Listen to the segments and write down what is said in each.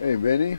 Hey, Benny?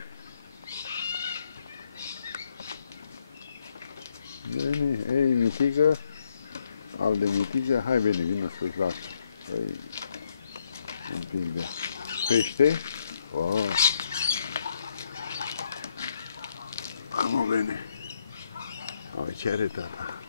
Benny, ei, mitică, al de mitică, hai Benny, vină să-ți las. Ei, un pic de pește. Oh. Am Benny. O, ce are tata?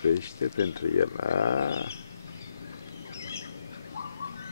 Pește pentru el. Ah.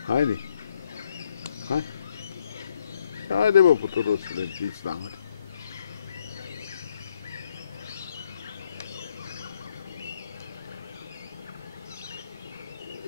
Haide. Hai. Haide, bă, puturosule, fiți la mări.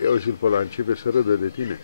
Ia și-l pe ăla, începe să râdă de tine.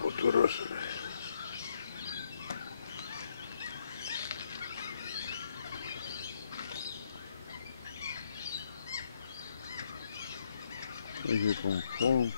Puturosule. Hoje com fome.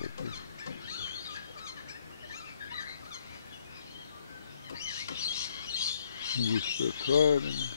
né?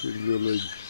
Chegou lá de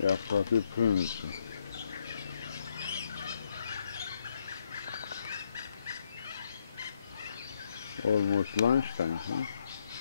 É a própria França. Almost lunchtime, huh?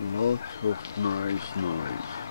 Lots of nice noise.